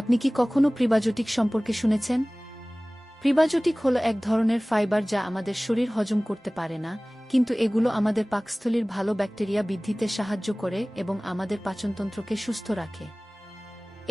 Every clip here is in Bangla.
আপনি কি কখনো প্রিবাজোটিক সম্পর্কে শুনেছেন? প্রিবাজোটিক হল এক ধরনের ফাইবার যা আমাদের শরীর হজম করতে পারে না, কিন্তু এগুলো আমাদের পাকস্থলীর ভালো ব্যাকটেরিয়া বৃদ্ধিতে সাহায্য করে এবং আমাদের পাচনতন্ত্রকে সুস্থ রাখে।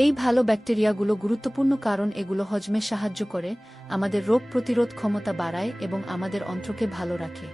এই ভালো ব্যাকটেরিয়াগুলো গুরুত্বপূর্ণ কারণ এগুলো হজমে সাহায্য করে, আমাদের রোগ প্রতিরোধ ক্ষমতা বাড়ায় এবং আমাদের অন্ত্রকে ভালো রাখে।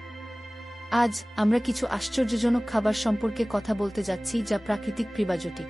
আজ আমরা কিছু আশ্চর্যজনক খাবার সম্পর্কে কথা বলতে যাচ্ছি যা প্রাকৃতিক প্রিবাজোটিক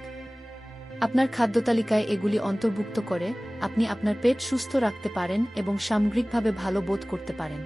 আপনার খাদ্য তালিকায় এগুলি অন্তর্ভুক্ত করে আপনি আপনার পেট সুস্থ রাখতে পারেন এবং সামগ্রিকভাবে ভালো বোধ করতে পারেন।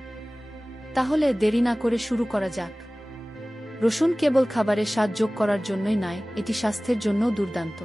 তাহলে দেরি না করে শুরু করা যাক। রসুন কেবল খাবারে স্বাদ যোগ করার জন্যই নয়, এটি স্বাস্থ্যের জন্যও দুর্দান্ত।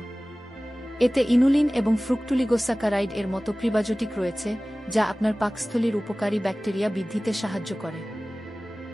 এতে ইনুলিন এবং ফ্রুক্টুলিগোসাকারাইড এর মতো প্রিবাজোটিক রয়েছে, যা আপনার পাকস্থলীর উপকারী ব্যাকটেরিয়া বৃদ্ধিতে সাহায্য করে।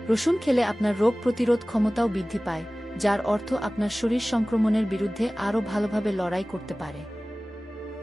রসুন খেলে আপনার রোগ প্রতিরোধ ক্ষমতাও বৃদ্ধি পায়। যার অর্থ আপনার শরীর সংক্রমণের বিরুদ্ধে আরও ভালোভাবে লড়াই করতে পারে।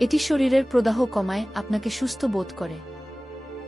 এটি শরীরের প্রদাহ কমায়, আপনাকে সুস্থ বোধ করে।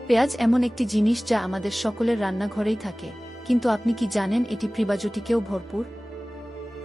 পেঁয়াজ এমন একটি জিনিস যা আমাদের সকলের রান্নাঘরেই থাকে, কিন্তু আপনি কি জানেন এটি প্রিবাজটিকেও ভরপুর?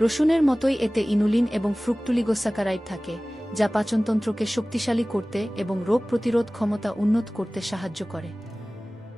রসুনের মতোই এতে ইনুলিন এবং ফ্রুক্টুলিগোসাকারাইড থাকে, যা পাচনতন্ত্রকে শক্তিশালী করতে এবং রোগ প্রতিরোধ ক্ষমতা উন্নত করতে সাহায্য করে।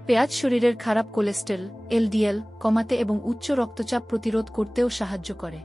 পেঁয়াজ শরীরের খারাপ কোলেস্টেরল, এলডিএল, কমাতে এবং উচ্চ রক্তচাপ প্রতিরোধ করতেও সাহায্য করে।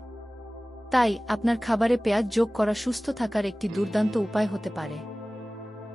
তাই, আপনার খাবারে পেঁয়াজ যোগ করা সুস্থ থাকার একটি দুর্দান্ত উপায় হতে পারে।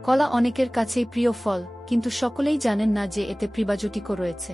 কলা অনেকের কাছেই প্রিয় ফল, কিন্তু সকলেই জানেন না যে এতে প্রিবাজটিকও রয়েছে।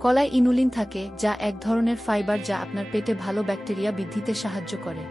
কলায় ইনুলিন থাকে, যা এক ধরনের ফাইবার যা আপনার পেটে ভালো ব্যাকটেরিয়া বৃদ্ধিতে সাহায্য করে।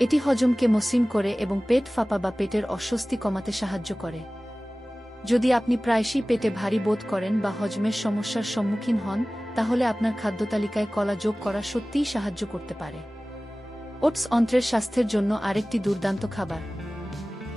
এটি হজমকে মসৃণ করে এবং পেট ফাঁপা বা পেটের অস্বস্তি কমাতে সাহায্য করে। যদি আপনি প্রায়শই পেটে ভারী বোধ করেন বা হজমের সমস্যার সম্মুখীন হন, তাহলে আপনার খাদ্য তালিকায় কলা যোগ করা সত্যিই সাহায্য করতে পারে। ওটস অন্ত্রের স্বাস্থ্যের জন্য আরেকটি দুর্দান্ত খাবার।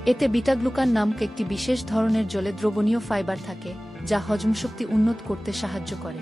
এতে বিটাগ্লুকান নামক একটি বিশেষ ধরনের জলে দ্রবণীয় ফাইবার থাকে, যা হজমশক্তি উন্নত করতে সাহায্য করে।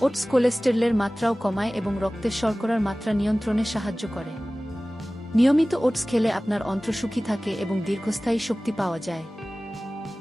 ওটস কোলেস্টেরলের মাত্রাও কমায় এবং রক্তের শর্করার মাত্রা নিয়ন্ত্রণে সাহায্য করে। নিয়মিত ওটস খেলে আপনার অন্ত্র সুখী থাকে এবং দীর্ঘস্থায়ী শক্তি পাওয়া যায়।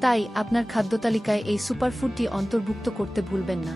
তাই আপনার খাদ্য তালিকায় এই সুপারফুডটি অন্তর্ভুক্ত করতে ভুলবেন না।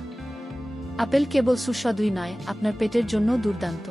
আপেল কেবল সুস্বাদুই নয়, আপনার পেটের জন্যও দুর্দান্ত।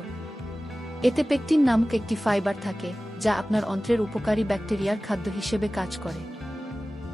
এতে পেকটিন নামক একটি ফাইবার থাকে, যা আপনার অন্ত্রের উপকারী ব্যাকটেরিয়ার খাদ্য হিসেবে কাজ করে।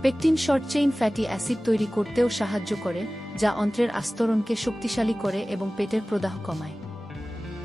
Pectin short chain fatty acid তৈরি করতেও সাহায্য করে, যা অন্ত্রের আস্তরণকে শক্তিশালী করে এবং পেটের প্রদাহ কমায়।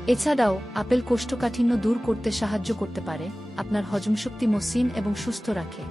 এছাড়াও, আপেল কোষ্ঠকাঠিন্য দূর করতে সাহায্য করতে পারে, আপনার হজমশক্তি মসৃণ এবং সুস্থ রাখে।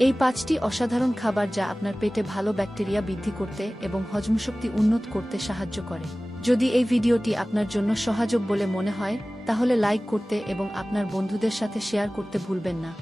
এই পাঁচটি অসাধারণ খাবার যা আপনার পেটে ভালো ব্যাকটেরিয়া বৃদ্ধি করতে এবং হজমশক্তি উন্নত করতে সাহায্য করে। যদি এই ভিডিওটি আপনার জন্য সহযোগ বলে মনে হয়, তাহলে লাইক করতে এবং আপনার বন্ধুদের সাথে শেয়ার করতে ভুলবেন না।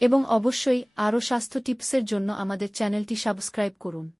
এবং অবশ্যই আরও স্বাস্থ্য টিপসের জন্য আমাদের চ্যানেলটি সাবস্ক্রাইব করুন।